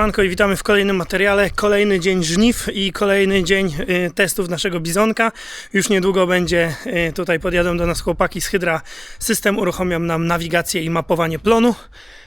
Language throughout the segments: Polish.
Siemanko i witamy w kolejnym materiale. Kolejny dzień żniw i kolejny dzień y, testów naszego bizonka. Już niedługo będzie, y, tutaj podjadą do nas chłopaki z Hydra System, uruchomią nam nawigację i mapowanie plonu.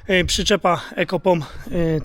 Y, Przyczepa Ekopom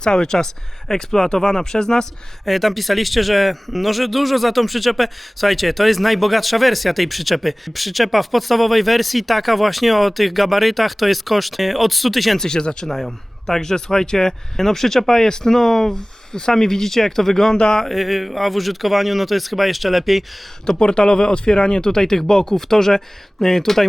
cały czas eksploatowana przez nas. Tam pisaliście, że, no, że dużo za tą przyczepę. Słuchajcie, to jest najbogatsza wersja tej przyczepy. Przyczepa w podstawowej wersji, taka właśnie o tych gabarytach, to jest koszt od 100 tysięcy się zaczynają. Także słuchajcie, no przyczepa jest, no sami widzicie jak to wygląda, yy, a w użytkowaniu no to jest chyba jeszcze lepiej. To portalowe otwieranie tutaj tych boków, to, że yy, tutaj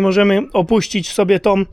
możemy opuścić sobie tą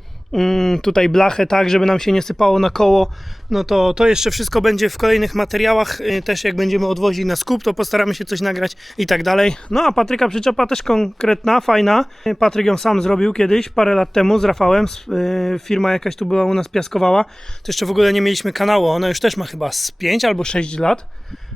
tutaj blachę tak, żeby nam się nie sypało na koło, no to to jeszcze wszystko będzie w kolejnych materiałach, yy, też jak będziemy odwozić na skup, to postaramy się coś nagrać i tak dalej. No a Patryka przyczepa też konkretna, fajna. Yy, Patryk ją sam zrobił kiedyś, parę lat temu z Rafałem, yy, firma jakaś tu była u nas piaskowała, to jeszcze w ogóle nie mieliśmy kanału, ona już też ma chyba z 5 albo 6 lat,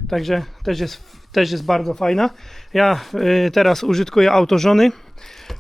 także też jest, też jest bardzo fajna. Ja yy, teraz użytkuję auto żony,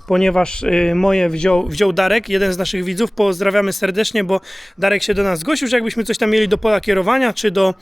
ponieważ y, moje wziął, wziął Darek, jeden z naszych widzów. Pozdrawiamy serdecznie, bo Darek się do nas zgłosił, że jakbyśmy coś tam mieli do pola kierowania, czy do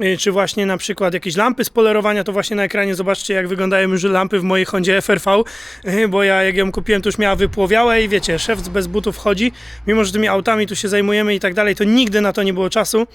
y, czy właśnie na przykład jakieś lampy z polerowania, to właśnie na ekranie zobaczcie jak wyglądają już lampy w mojej Hondzie FRV, y, bo ja jak ją kupiłem to już miała wypłowiałe i wiecie, szef bez butów chodzi, mimo że tymi autami tu się zajmujemy i tak dalej, to nigdy na to nie było czasu,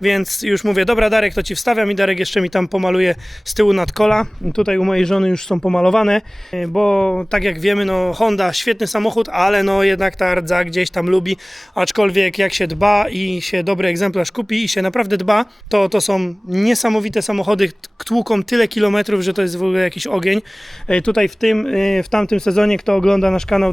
więc już mówię, dobra Darek, to ci wstawiam i Darek jeszcze mi tam pomaluje z tyłu nadkola, tutaj u mojej żony już są pomalowane, y, bo tak jak wiemy, no Honda świetny samochód, ale no jednak ta rdza gdzieś tam lubi, aczkolwiek jak się dba i się dobry egzemplarz kupi i się naprawdę dba, to to są niesamowite samochody, tłuką tyle kilometrów, że to jest w ogóle jakiś ogień. E, Tutaj w tym, e, w tamtym sezonie, kto ogląda nasz kanał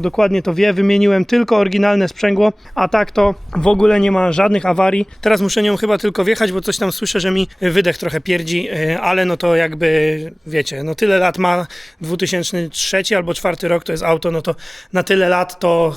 dokładnie to wie, wymieniłem tylko oryginalne sprzęgło, a tak to w ogóle nie ma żadnych awarii. Teraz muszę nią chyba tylko wjechać, bo coś tam słyszę, że mi wydech trochę pierdzi, e, ale no to jakby, wiecie, no tyle lat ma 2003 albo 2004 rok to jest auto, no to na tyle lat to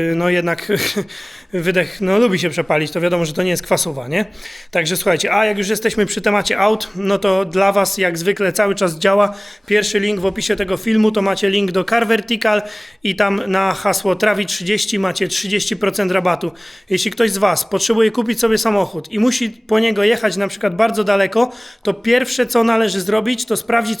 no jednak wydech, no lubi się przepalić, to wiadomo, że to nie jest kwasuwa, nie? Także słuchajcie, a jak już jesteśmy przy temacie aut, no to dla Was jak zwykle cały czas działa pierwszy link w opisie tego filmu, to macie link do Car Vertical i tam na hasło Trawi30 macie 30% rabatu. Jeśli ktoś z Was potrzebuje kupić sobie samochód i musi po niego jechać na przykład bardzo daleko, to pierwsze co należy zrobić, to sprawdzić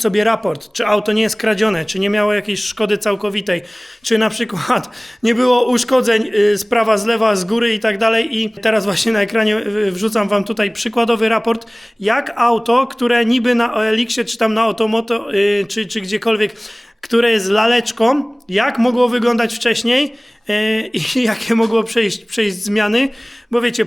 sobie raport, czy auto nie jest kradzione, czy nie miało jakiejś szkody całkowitej, czy na przykład nie było uszkodzeń y, z prawa, z lewa, z góry i tak dalej. I teraz właśnie na ekranie y, wrzucam Wam tutaj przykładowy raport, jak auto, które niby na OLX-ie, czy tam na Automoto, y, czy, czy gdziekolwiek, które jest laleczką, jak mogło wyglądać wcześniej yy, i jakie mogło przejść, przejść zmiany, bo wiecie,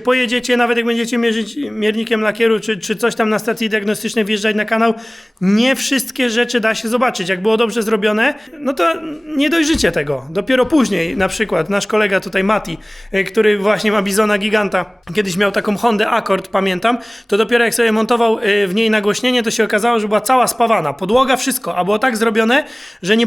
pojedziecie, nawet jak będziecie mierzyć miernikiem lakieru, czy, czy coś tam na stacji diagnostycznej wjeżdżać na kanał, nie wszystkie rzeczy da się zobaczyć. Jak było dobrze zrobione, no to nie dojrzycie tego. Dopiero później, na przykład nasz kolega tutaj Mati, yy, który właśnie ma Bizona Giganta, kiedyś miał taką Hondę Accord, pamiętam, to dopiero jak sobie montował yy, w niej nagłośnienie, to się okazało, że była cała spawana, podłoga, wszystko, a było tak zrobione, że nie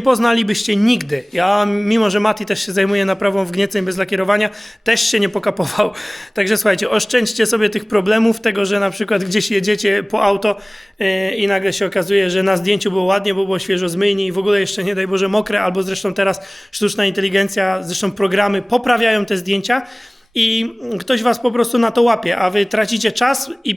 poznalibyście nigdy. Ja, mimo że Mati też się zajmuje naprawą wgnieceń bez lakierowania, też się nie pokapował. Także słuchajcie, oszczędźcie sobie tych problemów, tego, że na przykład gdzieś jedziecie po auto yy, i nagle się okazuje, że na zdjęciu było ładnie, bo było świeżo z myjni i w ogóle jeszcze nie daj Boże mokre, albo zresztą teraz sztuczna inteligencja, zresztą programy poprawiają te zdjęcia, i ktoś was po prostu na to łapie, a wy tracicie czas i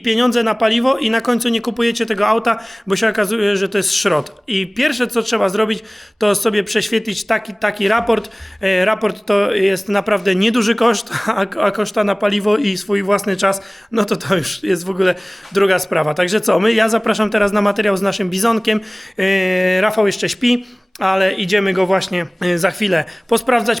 pieniądze na paliwo i na końcu nie kupujecie tego auta, bo się okazuje, że to jest szrot. I pierwsze co trzeba zrobić, to sobie prześwietlić taki, taki raport. E, raport to jest naprawdę nieduży koszt, a, a koszta na paliwo i swój własny czas, no to to już jest w ogóle druga sprawa. Także co, my, ja zapraszam teraz na materiał z naszym bizonkiem. E, Rafał jeszcze śpi ale idziemy go właśnie y, za chwilę posprawdzać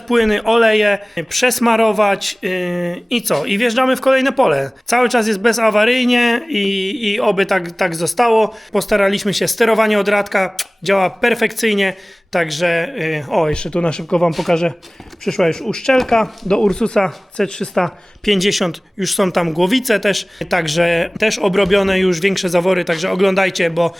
płyny, oleje, y, przesmarować yy, i co? I wjeżdżamy w kolejne pole. Cały czas jest bezawaryjnie i, i oby tak, tak zostało. Postaraliśmy się, sterowanie od radka działa perfekcyjnie, także yy, o, jeszcze tu na szybko Wam pokażę. Przyszła już uszczelka do Ursusa C350, już są tam głowice też, także też obrobione już większe zawory, także oglądajcie, bo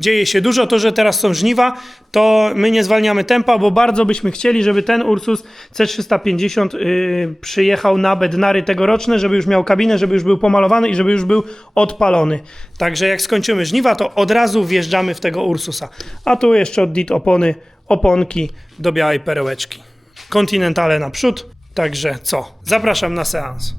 dzieje się dużo. To, że teraz są żniwa, to my nie zwalniamy tempa, bo bardzo byśmy chcieli, żeby ten Ursus C350 yy, przyjechał na Bednary tegoroczne, żeby już miał kabinę, żeby już był pomalowany i żeby już był odpalony. Także jak skończymy żniwa, to od razu wjeżdżamy w tego Ursusa. A tu jeszcze od DIT opony, oponki do białej perełeczki. Kontynentale naprzód, także co? Zapraszam na seans.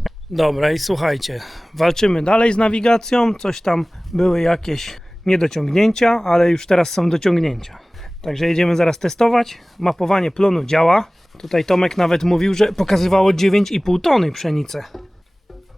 Dobra i słuchajcie, walczymy dalej z nawigacją, coś tam były jakieś niedociągnięcia, ale już teraz są dociągnięcia. Także jedziemy zaraz testować. Mapowanie plonu działa. Tutaj Tomek nawet mówił, że pokazywało 9,5 tony pszenicy.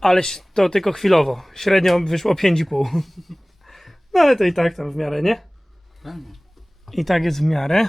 Ale to tylko chwilowo. Średnio wyszło 5,5. No ale to i tak tam w miarę, nie? I tak jest w miarę.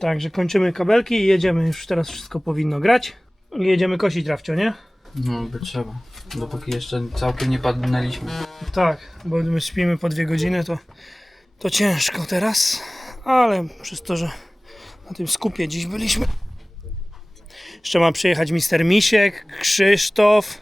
Także kończymy kabelki i jedziemy. Już teraz wszystko powinno grać. I jedziemy kosić Rafcio, nie? No by trzeba. Dopóki jeszcze całkiem nie padnęliśmy. Tak, bo my śpimy po dwie godziny, to, to ciężko teraz. Ale przez to, że na tym skupie dziś byliśmy. Jeszcze ma przyjechać mister Misiek, Krzysztof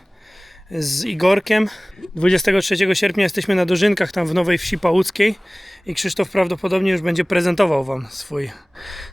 z Igorkiem. 23 sierpnia jesteśmy na Dożynkach, tam w Nowej Wsi Pałuckiej. I Krzysztof prawdopodobnie już będzie prezentował Wam swój,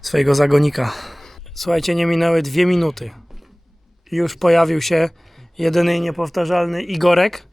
swojego zagonika. Słuchajcie, nie minęły dwie minuty. Już pojawił się jedyny i niepowtarzalny Igorek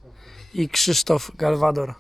i Krzysztof Galwador.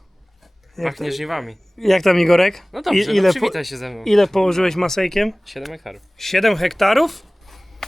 Jak, Pachnie żniwami. jak tam Igorek? No dobrze, I- no ile, przywitaj się ze mną. ile położyłeś masejkiem? 7 hektarów. 7 hektarów?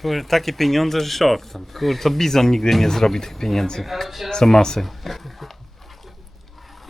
Kurde, takie pieniądze, że szok tam. Kurde, to Bizon nigdy nie zrobi tych pieniędzy. Co masy.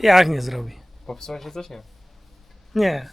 Jak nie zrobi? Popsuła się coś? Nie. Nie.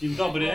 Dzień dobry.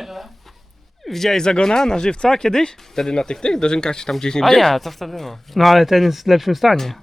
Widziałeś zagona na żywca kiedyś? Wtedy na tych tych dożynkach czy tam gdzieś nie A widziałeś? nie, to wtedy no. No ale ten jest w lepszym stanie.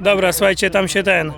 Dobra, słuchajcie, tam się ten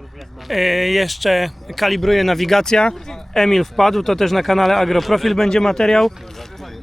e, jeszcze kalibruje nawigacja. Emil wpadł, to też na kanale Agroprofil będzie materiał.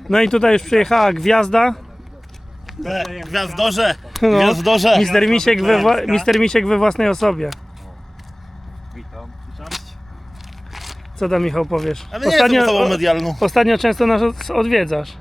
No i tutaj już przyjechała gwiazda. Gwiazdorze! No, Gwiazdorze! Mister Misiek, we wła- Mister Misiek we własnej osobie. Co tam Michał powiesz? Nie jestem osobą o- medialną, ostatnio często nas od- odwiedzasz.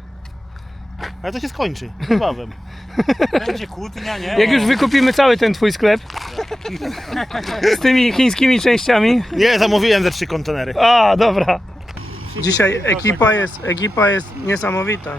ale to się skończy niebawem. Będzie kłótnia, nie? Jak już wykupimy cały ten twój sklep z tymi chińskimi częściami. Nie, zamówiłem ze trzy kontenery. A, dobra. Dzisiaj ekipa jest, ekipa jest niesamowita.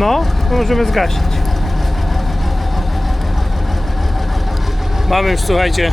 No, to możemy zgasić. Mamy już, słuchajcie,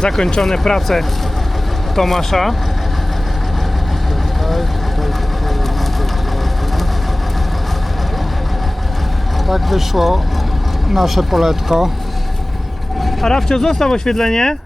zakończone prace Tomasza. Tak wyszło nasze poletko. A Rafcio, zostaw oświetlenie.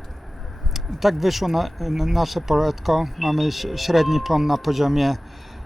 Tak wyszło na, na nasze poletko. Mamy średni plon na poziomie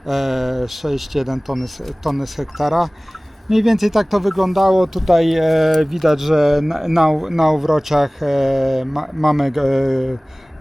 6,1 tony, z- tony z hektara. Mniej więcej tak to wyglądało. Tutaj e, widać, że na, na, uwrociach e, ma, mamy e,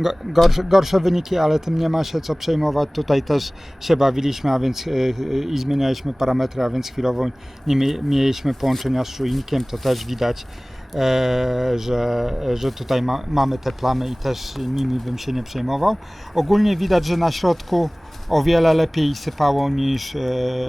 go- gorsze, wyniki, ale tym nie ma się co przejmować. Tutaj też się bawiliśmy, a więc e, e, i zmienialiśmy parametry, a więc chwilowo nie mie- mieliśmy połączenia z czujnikiem. To też widać e, że, że tutaj ma, mamy te plamy i też nimi bym się nie przejmował. Ogólnie widać, że na środku o wiele lepiej sypało niż. e,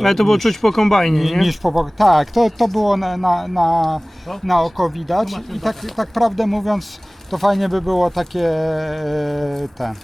Ale to było niż, czuć po kombajnie, ni- nie? niż po. Tak, to, to było na, na, na, na oko widać. I tak, tak prawdę mówiąc, to fajnie by było takie e, ten.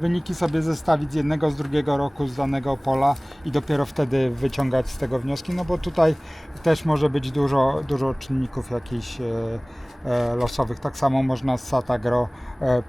Wyniki sobie zestawić z jednego, z drugiego roku, z danego pola i dopiero wtedy wyciągać z tego wnioski, no bo tutaj też może być dużo, dużo czynników jakichś e, losowych. Tak samo można z Satagro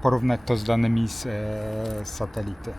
porównać to z danymi z, z satelity.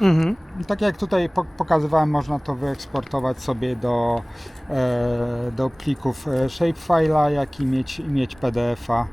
Mhm. Tak jak tutaj po- pokazywałem, można to wyeksportować sobie do, e, do plików e, shapefile'a, jak i mieć, mieć PDF-a.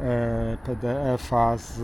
e, PDF-a z,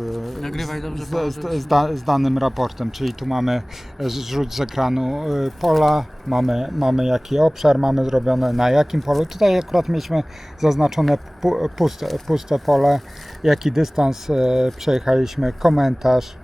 z, z, da, z danym raportem, czyli tu mamy zrzut z ekranu pola, mamy, mamy jaki obszar mamy zrobione, na jakim polu. Tutaj akurat mieliśmy zaznaczone pu- puste, puste pole, jaki dystans e, przejechaliśmy, komentarz,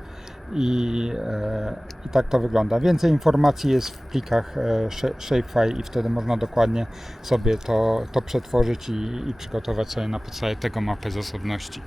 i, e, i tak to wygląda. Więcej informacji jest w plikach e, sh- Shapefile i wtedy można dokładnie sobie to, to przetworzyć i, i przygotować sobie na podstawie tego mapę zasobności.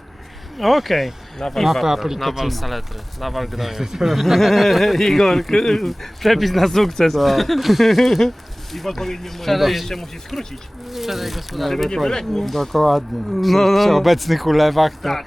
Okej. Nawal, Mapę nawal aplikacyjną. saletry, nawal gnoju. Igor, k- przepis na sukces. I w odpowiednim momencie jeszcze musi skrócić. Sprzedaj No, gospodarkę. Żeby nie dokładnie, wyległo. dokładnie. Przy, No, no, przy no. obecnych ulewach to, Tak.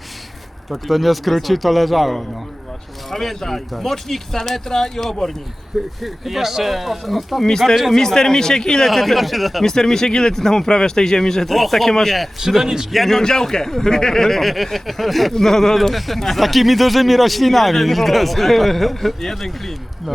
to kto nie skrócił to leżało. No. Pamiętaj, Tak. mocznik, saletra i obornik. Jeszcze Mister, Mister Misiek, ile ty, Mister Misiek, ile ty tam uprawiasz tej ziemi, że ty O, takie masz... chłopie, jedną działkę. No, no, no. Z takimi dużymi roślinami. Jeden clean. No.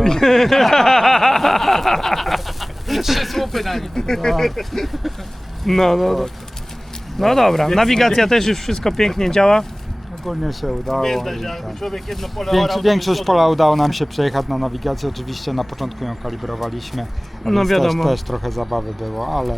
Trzy słupy na nim. No, no, no. No dobra, nawigacja też już wszystko pięknie działa. Ogólnie się udało. Pamiętaj, i że tak. człowiek jedno pole Większo- orał, to większość pola udało nam się przejechać na nawigację. Oczywiście na początku ją kalibrowaliśmy. No więc wiadomo. Też, też trochę zabawy było, ale,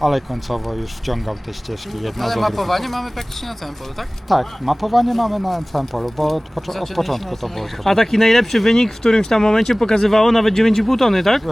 ale końcowo już wciągał te ścieżki jedna Ale za drugą. mapowanie mamy praktycznie na całym polu, tak? Tak, mapowanie mamy na całym polu, bo od, od Zaczęliśmy początku od to było samego- zrobione. A taki najlepszy wynik w którymś tam momencie pokazywało nawet 9,5 tony, tak? E,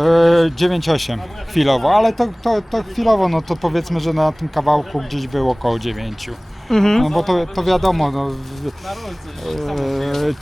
9,8 chwilowo, ale to, to, to chwilowo, no to powiedzmy, że na tym kawałku gdzieś było około 9. Mhm. No bo to, to wiadomo, no, e,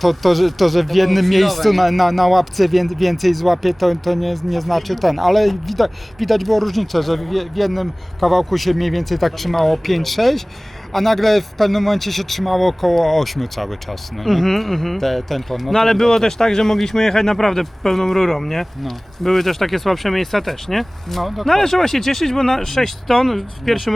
to, to, że, to, że w jednym miejscu na, na, na łapce wię- więcej złapie, to, to nie, nie znaczy ten, ale widać, widać było różnicę, że w, je- w jednym kawałku się mniej więcej tak trzymało 5-6, a nagle w pewnym momencie się trzymało około 8 cały czas. No, nie? Mhm, mhm. Te, ten ton, No to ale było też tak, że mogliśmy jechać naprawdę pełną rurą, nie? No, Były też takie słabsze miejsca też, nie? no, No ale trzeba się cieszyć, bo na 6 ton w pierwszym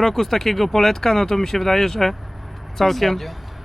roku z takiego poletka, no to mi się wydaje, że całkiem...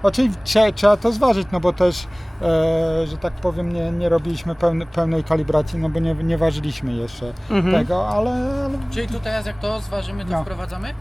Oczywiście trzeba, trzeba to zważyć, no bo też, e, że tak powiem, nie, nie robiliśmy pełny, pełnej kalibracji, no bo nie, nie ważyliśmy jeszcze Mhm. tego, ale, ale Czyli tu teraz jak to zważymy, to No. wprowadzamy?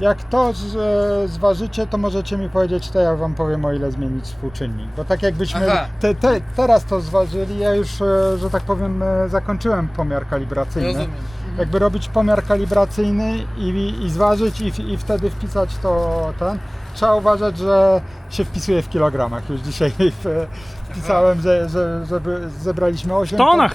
Jak to z, zważycie, to możecie mi powiedzieć, to ja wam powiem o ile zmienić współczynnik. Bo tak jakbyśmy Aha. te, te, teraz to zważyli, ja już, e, że tak powiem, e, zakończyłem pomiar kalibracyjny. Rozumiem. Jakby robić pomiar kalibracyjny i, i zważyć i, w- i wtedy wpisać to ten, trzeba uważać, że się wpisuje w kilogramach. Już dzisiaj w, wpisałem, że, że żeby zebraliśmy 8 W tonach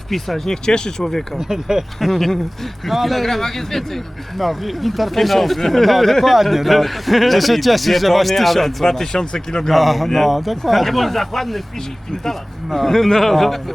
wpisać, niech cieszy człowieka. No W ale kilogramach jest więcej. No. no, w, w interfejsie, no dokładnie, no, że się cieszysz, że masz tysiąc. No, 2000 no, kg. nie? no, Nie dokładnie. bądź zakładny, wpisz ich w quintalach. No, No. no, dokładnie.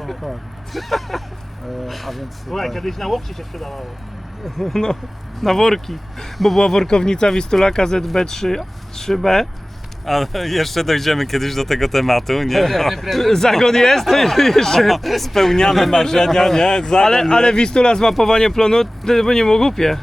E, A więc Słuchaj, tutaj, kiedyś na łokcie się sprzedawało. No, na worki. Bo była workownica Wistulaka ZB3 3B, A jeszcze dojdziemy kiedyś do tego tematu, nie? Zagon jest? Jeszcze. No, spełniane marzenia, nie? Zagon Ale, jest. ale Wistula zmapowanie plonu to by nie było głupie.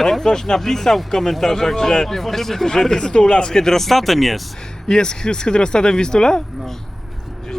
Ale ktoś napisał w komentarzach, że, że Wistula z hydrostatem jest. Jest z hydrostatem Wistula? Gdzieś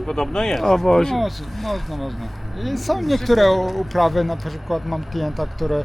podobno jest. O Boże. Można, można, można. I są niektóre u- uprawy, na przykład mam klienta, który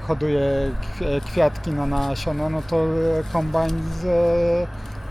hoduje kwi- kwiatki na nasiono, no to e, kombajn z, e,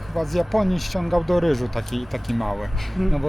chyba z Japonii ściągał do ryżu taki, taki mały, no bo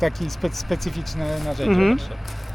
taki spe, specyficzne narzędzie Mhm.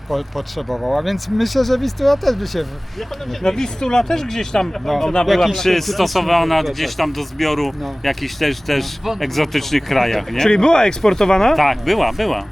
Po, potrzebował, a więc myślę, że Wistula też by się... w- No Wistula też gdzieś tam, No, ona była jakiś przystosowana gdzieś tam do zbioru No. w jakichś też, też egzotycznych krajach, nie? Czyli była eksportowana? Tak, była, była.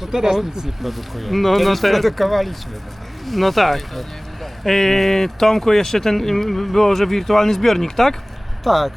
To teraz nic nie produkuje. No, no Kiedyś te- produkowaliśmy. No tak. Yy, Tomku, jeszcze ten było, że wirtualny zbiornik, tak? Tak,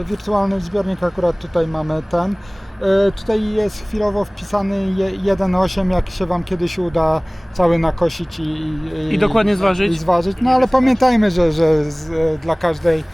e, wirtualny zbiornik akurat tutaj mamy ten. E, tutaj jest chwilowo wpisany je- 1.8, jak się Wam kiedyś uda cały nakosić i, i, I dokładnie zważyć. I zważyć. No ale pamiętajmy, że, że z, e, dla każdej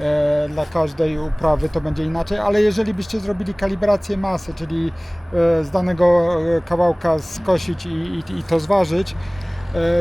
e, dla każdej uprawy to będzie inaczej, ale jeżeli byście zrobili kalibrację masy, czyli z danego kawałka skosić i, i, i to zważyć,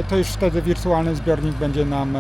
to już wtedy wirtualny zbiornik będzie nam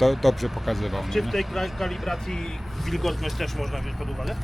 do, dobrze pokazywał. Czy w tej kalibracji wilgotność też można wziąć pod uwagę?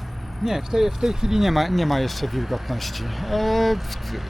Nie, w tej, w tej chwili nie ma, nie ma jeszcze wilgotności. E,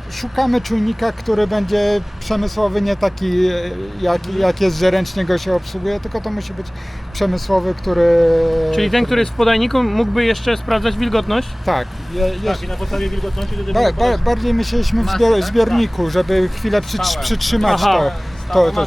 w- szukamy czujnika, który będzie przemysłowy, nie taki e, jak, jak jest, że ręcznie go się obsługuje, tylko to musi być przemysłowy, który... Czyli ten, który jest w podajniku mógłby jeszcze sprawdzać wilgotność? Tak, je, Tak, jest, i na podstawie wilgotności wtedy ba, ba, bardziej myśleliśmy w zbior, zbiorniku, żeby chwilę przytrz, przytrzymać Aha. to. to, to,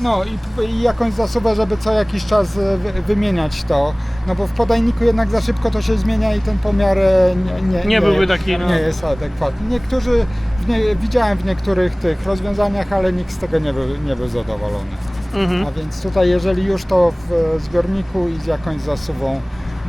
No i, i jakąś zasobę, żeby co jakiś czas e, wy- wymieniać to. No bo w podajniku jednak za szybko to się zmienia i ten pomiar e, nie, nie, Nie byłby taki, no. Nie jest adekwatny. Niektórzy, w nie, widziałem w niektórych tych rozwiązaniach, ale nikt z tego nie był, nie był zadowolony. Mhm. A więc tutaj jeżeli już to w e, zbiorniku i z jakąś zasuwą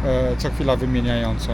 e, co chwila wymieniającą.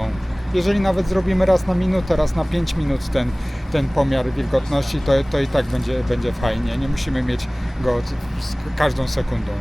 Jeżeli nawet zrobimy raz na minutę, raz na 5 minut ten, ten pomiar wilgotności, to, to i tak będzie, będzie fajnie. Nie musimy mieć go z- każdą sekundą.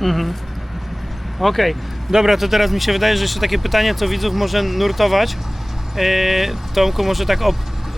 No. Mhm. Okej, dobra, to teraz mi się wydaje, że jeszcze takie pytanie, co widzów może nurtować. Yy, Tomku, może tak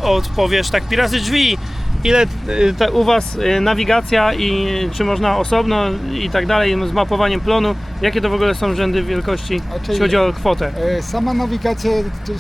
odpowiesz, tak pirazy drzwi, ile yy, ta, u Was yy, nawigacja i czy można osobno i tak dalej, z mapowaniem plonu, jakie to w ogóle są rzędy wielkości, czyli- jeśli chodzi o kwotę? E, Sama nawigacja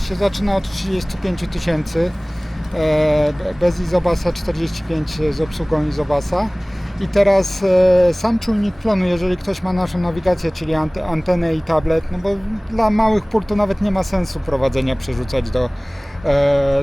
się zaczyna od 35 000 tysięcy, e, be- bez izobasa 45 z obsługą izobasa. I teraz e, sam czujnik plonu, jeżeli ktoś ma naszą nawigację, czyli ant- antenę i tablet, no bo dla małych pól to nawet nie ma sensu prowadzenia, przerzucać do,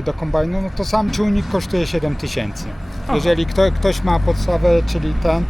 do kombajnu, no to sam czujnik kosztuje 7 tysięcy. Jeżeli kto, ktoś ma podstawę, czyli ten,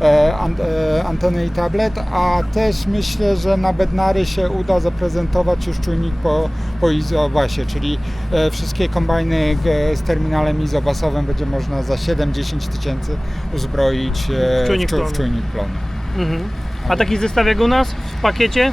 e, e, antenę i tablet, a też myślę, że na Bednary się uda zaprezentować już czujnik po, po izobasie, czyli e, wszystkie kombajny e, z terminalem izobasowym będzie można za 7-10 tysięcy uzbroić e, W czujnik w, w czujnik plonu. Mhm. A taki zestaw jak u nas w pakiecie?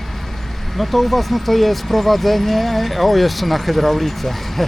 No to u Was no to jest prowadzenie, o jeszcze na hydraulice.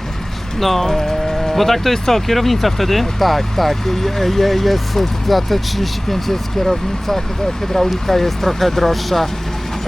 No, bo tak to jest co, kierownica wtedy? Tak, tak. Je- je- Jest, za te 35 jest kierownica, hydra- hydraulika jest trochę droższa.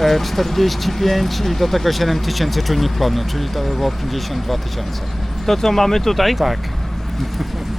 e, 45 i do tego 7000 czujnik plonu, czyli to by było 52 tysiące. To co mamy tutaj? Tak.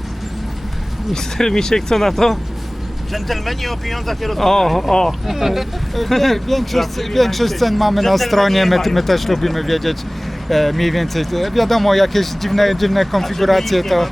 Mister Misiek, co na to? Dżentelmeni o pieniądzach nie rozmawiają. O, o, Wie- Większość, większość cen mamy na stronie, my, my też lubimy wiedzieć e, mniej więcej. Wiadomo, jakieś dziwne, dziwne konfiguracje to,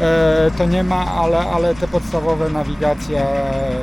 e, to nie ma, ale, ale te podstawowe nawigacja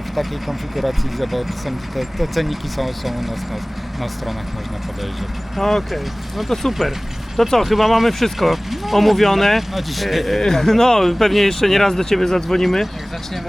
w takiej konfiguracji, bo są, te, te ceniki są, są u nas na, na stronach, można podejrzeć. okej, no to super. To co, chyba mamy wszystko omówione. No dzisiaj. E, e, No, pewnie jeszcze nie raz do Ciebie zadzwonimy.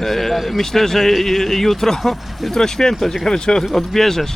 E, Myślę, że jutro, jutro święto, ciekawe czy odbierzesz.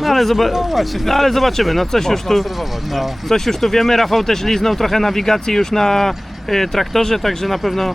No ale, zoba- No no, ale zobaczymy, no coś już, tu, No. coś już tu wiemy. Rafał też liznął trochę nawigacji już na e, traktorze, także na pewno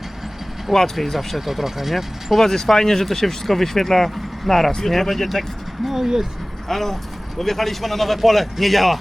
łatwiej zawsze to trochę, nie? U Was jest fajnie, że to się wszystko wyświetla naraz, Jutro nie? będzie tekst. No jest. Halo, bo wjechaliśmy na nowe pole. Nie działa.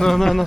No, no, no.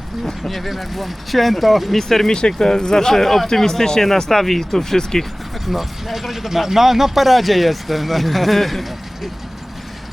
Święto. Mister Misiek to zawsze optymistycznie nastawi tu wszystkich. No. Nie, jutro będzie do Na, pracy. na, na paradzie jestem.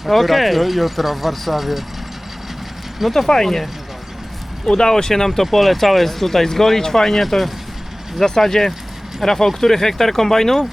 Akurat Okej. ju- jutro w Warszawie. No to fajnie. Udało się nam to pole całe tutaj zgolić fajnie. To w zasadzie, Rafał, który hektar kombajnu?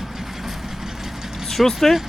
Z Szósty?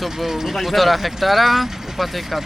To był Tutaj półtora hektara, u patyka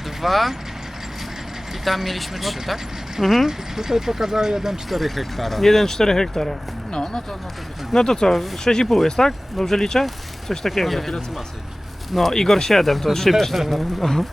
tam mieliśmy trzy, tak? Mhm. Tutaj pokazało 1,4 hektara. 1,4 hektara. No, no to, no to. No to co, 6,5 jest, tak? Dobrze liczę? Coś takiego. Nie wiem. Masy. No, Igor 7, to szybciej. No.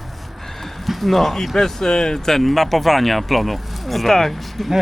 no. I bez e, ten mapowania plonu. zrobić.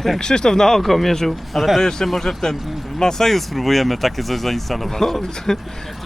Tak, Krzysztof na oko mierzył. Ale to jeszcze może w ten w Maseju spróbujemy takie coś zainstalować.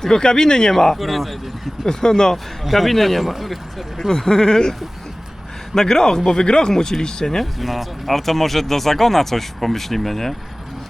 Tylko kabiny nie ma. No, no kabiny nie ma. Na groch, bo wy groch muciliście, nie? No, ale to może do zagona coś pomyślimy, nie?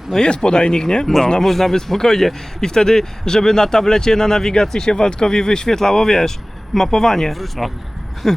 No jest podajnik, nie? Można, No. można by spokojnie. I wtedy, żeby na tablecie, na nawigacji się Waldkowi wyświetlało, wiesz, mapowanie. No.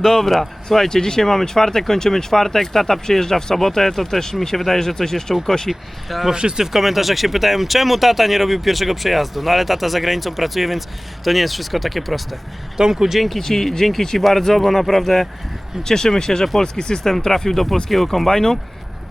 Dobra, słuchajcie, dzisiaj mamy czwartek, kończymy czwartek, tata przyjeżdża w sobotę, to też mi się wydaje, że coś jeszcze ukosi, Tak. bo wszyscy w komentarzach się pytają, czemu tata nie robił pierwszego przejazdu, no ale tata za granicą pracuje, więc to nie jest wszystko takie proste. Tomku, dzięki Ci, dzięki ci bardzo, bo naprawdę cieszymy się, że polski system trafił do polskiego kombajnu,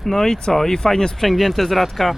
no i co, i fajnie sprzęgnięte z Radka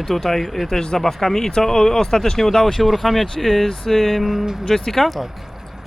y, tutaj y, też z zabawkami i co, o, ostatecznie udało się uruchamiać y, z y, joysticka? Tak.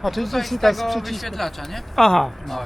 A czy Tutaj z Jessica z tego przycisku? wyświetlacza, nie? Aha, No.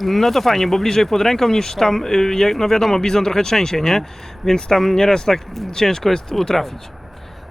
No to fajnie, bo bliżej pod ręką niż tam, y, jak- no wiadomo, bizon trochę trzęsie, nie? Więc tam nieraz tak ciężko jest utrafić.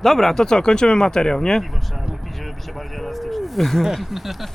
Dobra, to co, kończymy materiał, nie? Piwo trzeba wypić, żeby być bardziej elastyczny.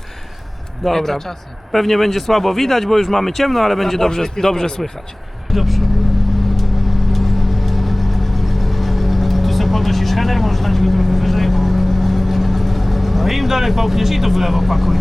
Dobra, czasy. pewnie będzie słabo widać, bo już mamy ciemno, ale będzie dobrze, dobrze słychać. Do przodu. Tu sobie podnosisz header, możesz dać go trochę wyżej. No i im dalej połkniesz i tu w lewo pakuj.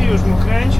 I już mu kręć,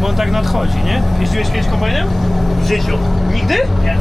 bo on tak nadchodzi, nie? Jeździłeś kiedyś kombajnem? W życiu. Nigdy? Nie.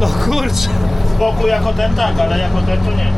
No kurczę. Z boku jako ten tak, ale jako ten to nie.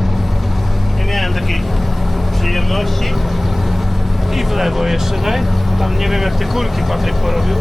Nie miałem takiej przyjemności. I w lewo jeszcze daj. Tam nie wiem jak te kulki Patryk porobił.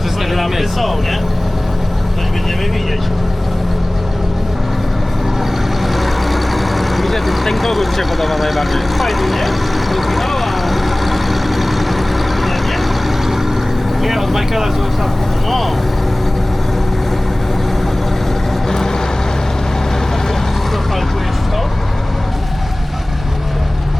Wszystkie gdy są, nie? Coś będziemy widzieć. Mi się ten, kogut się podoba najbardziej. Fajny, nie? Rozwinęła. Nie, nie? Nie, od Michaela z ostatnio. No. Zapalkujesz w to.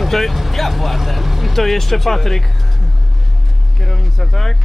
No to, Ja płacę. to jeszcze Patryk. Kierownica, tak?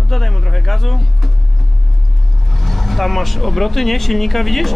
No dodaj mu trochę gazu. Tam masz obroty, nie? Silnika widzisz?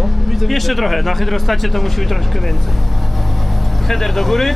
Jeszcze trochę. Na hydrostacie to musi być troszkę więcej. Header do góry.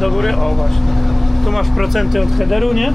Do góry, o właśnie. Tu masz procenty od headeru, nie?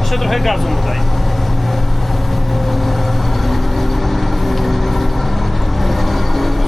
Jeszcze trochę gazu tutaj.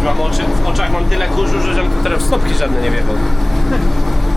Mam oczy, w oczach mam tyle kurzu, że żem teraz w stopki żadne nie wjechał.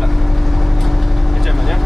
dobra. Jedziemy, nie?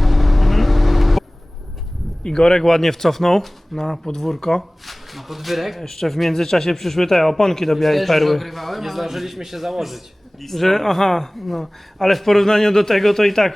Igorek ładnie wcofnął na podwórko. Na podwyrek. Jeszcze w międzyczasie przyszły te oponki do białej Też perły. dogrywałem, Nie ale zdążyliśmy się założyć. Że, aha, no. Ale w porównaniu do tego to i tak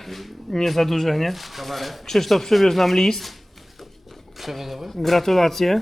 nie za duże, nie? kabarek Krzysztof przywiózł nam list. przewozowy. Gratulacje.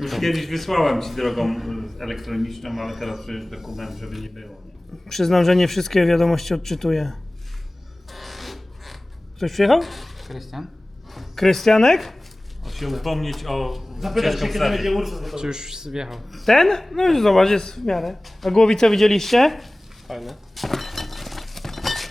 Już kiedyś wysłałem Ci drogą y, elektroniczną, ale teraz przecież dokument, żeby nie było. Przyznam, że nie wszystkie wiadomości odczytuję. Ktoś przyjechał? Krystian? Krystianek? się upomnieć o Zapytać się, kiedy będzie Ursus gotowy. Czy już zjechał? Ten? No już zobacz, jest w miarę. A głowicę widzieliście? Fajne.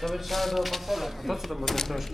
To by trzeba do pasola. To co to może troszkę?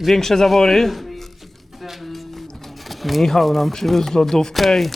Większe zawory. Ten... Michał nam przywiózł lodówkę i